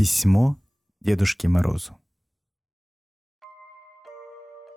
Письмо Дедушке Морозу.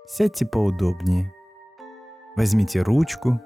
Сядьте поудобнее. Возьмите ручку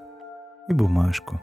и бумажку.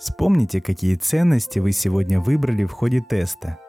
Вспомните, какие ценности вы сегодня выбрали в ходе теста.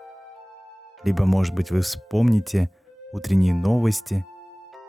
Либо, может быть, вы вспомните утренние новости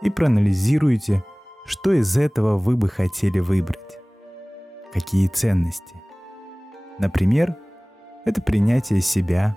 и проанализируете, что из этого вы бы хотели выбрать. Какие ценности. Например, это принятие себя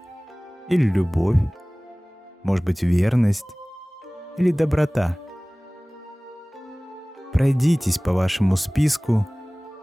или любовь, может быть верность или доброта. Пройдитесь по вашему списку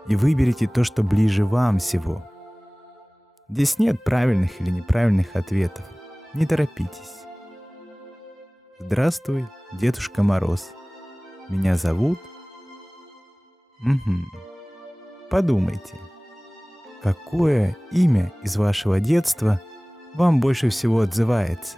и выберите то, что ближе вам всего. Здесь нет правильных или неправильных ответов. Не торопитесь. Здравствуй, Дедушка Мороз. Меня зовут... Угу. Подумайте какое имя из вашего детства вам больше всего отзывается.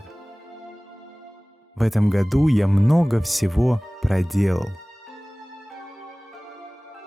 В этом году я много всего проделал.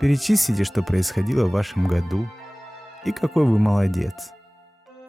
Перечислите, что происходило в вашем году и какой вы молодец.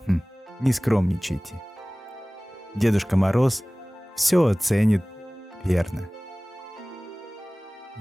Хм, не скромничайте. Дедушка Мороз все оценит верно.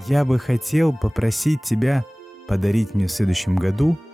Я бы хотел попросить тебя подарить мне в следующем году –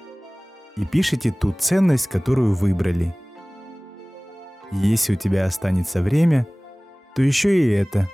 и пишите ту ценность, которую выбрали. если у тебя останется время, то еще и это.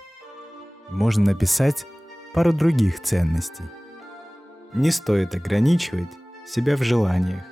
Можно написать пару других ценностей. Не стоит ограничивать себя в желаниях.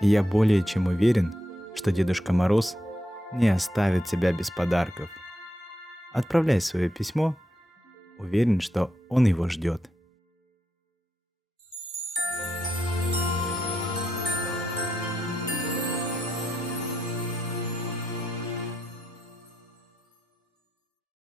И я более чем уверен, что Дедушка Мороз не оставит тебя без подарков. Отправляй свое письмо, уверен, что он его ждет.